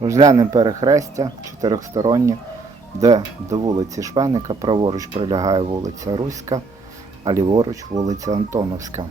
Розглянемо перехрестя чотирьохстороннє, де до вулиці Шпеника праворуч прилягає вулиця Руська, а ліворуч вулиця Антоновська.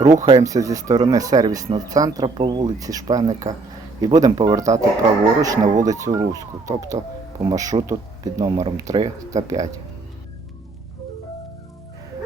Рухаємося зі сторони сервісного центру по вулиці Шпеника і будемо повертати праворуч на вулицю Руську, тобто по маршруту під номером 3 та 5.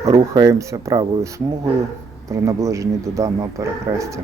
Рухаємося правою смугою при наближенні до даного перехрестя.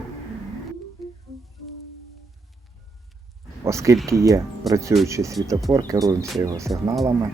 Оскільки є працюючий світофор, керуємося його сигналами.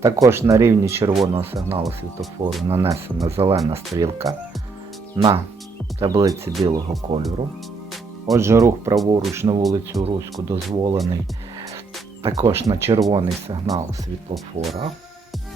Також на рівні червоного сигналу світофору нанесена зелена стрілка на таблиці білого кольору. Отже, рух праворуч на вулицю Руську дозволений також на червоний сигнал світлофора,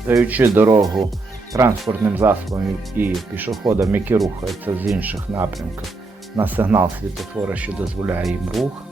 даючи дорогу транспортним засобам і пішоходам, які рухаються з інших напрямків на сигнал світофора, що дозволяє їм рух.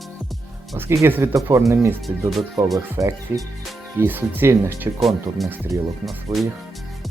Оскільки світофор не містить додаткових секцій і суцільних чи контурних стрілок на своїх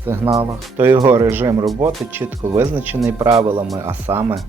сигналах, то його режим роботи чітко визначений правилами, а саме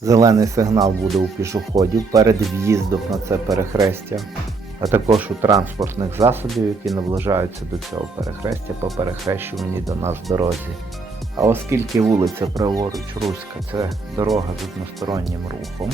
зелений сигнал буде у пішоходів перед в'їздом на це перехрестя, а також у транспортних засобів, які наближаються до цього перехрестя по перехрещуванні до нас в дорозі. А оскільки вулиця праворуч Руська це дорога з одностороннім рухом,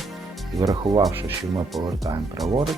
і врахувавши, що ми повертаємо праворуч,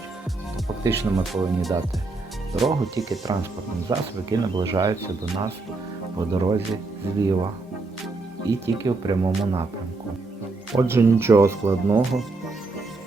то фактично ми повинні дати дорогу тільки транспортним засобам, які наближаються до нас по дорозі зліва і тільки в прямому напрямку. Отже, нічого складного.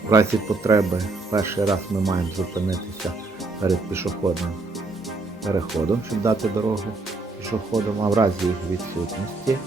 В разі потреби перший раз ми маємо зупинитися перед пішохідним переходом, щоб дати дорогу пішоходам, а в разі їх відсутності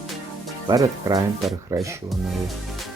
перед краєм перехрещуваної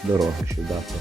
дороги, щоб дати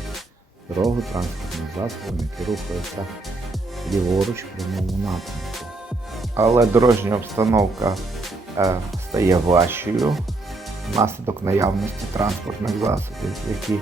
дорогу транспортним засобам, які рухаються ліворуч в прямому напрямку. Але дорожня обстановка е, стає важчою внаслідок наявності транспортних засобів, які е,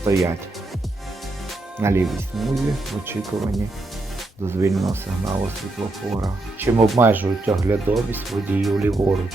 стоять на лівій смузі в очікуванні дозвільного сигналу світлофора, чим обмежують оглядовість водіїв ліворуч.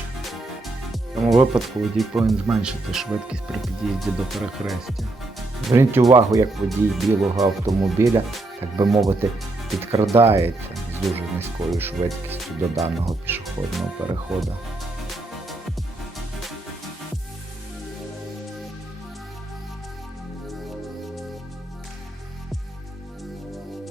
В цьому випадку водій повинен зменшити швидкість при під'їзді до перехрестя. Зверніть увагу, як водій білого автомобіля, так би мовити, підкрадається з дуже низькою швидкістю до даного пішохідного переходу.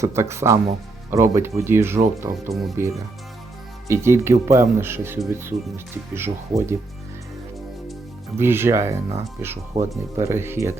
Це так само робить водій жовтого автомобіля. І тільки впевнившись у відсутності пішоходів, в'їжджає на пішохідний перехід.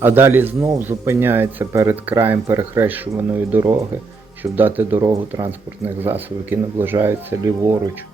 А далі знов зупиняється перед краєм перехрещуваної дороги, щоб дати дорогу транспортних засобів, які наближаються ліворуч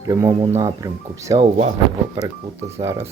в прямому напрямку. Вся увага його перекута зараз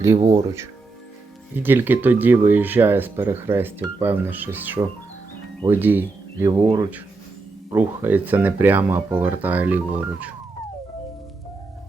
ліворуч. І тільки тоді виїжджає з перехрестя, впевнившись, що водій ліворуч рухається не прямо, а повертає ліворуч.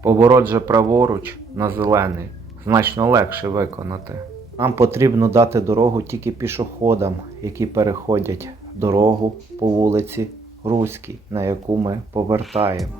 Поворот же праворуч на зелений значно легше виконати. Нам потрібно дати дорогу тільки пішоходам, які переходять дорогу по вулиці Руській, на яку ми повертаємо.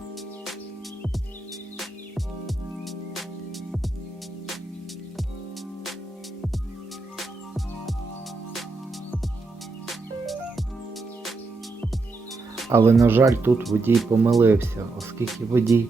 Але, на жаль, тут водій помилився, оскільки водій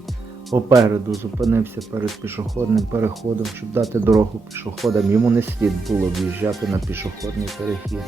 попереду зупинився перед пішохідним переходом, щоб дати дорогу пішоходам. Йому не слід було в'їжджати на пішохідний перехід.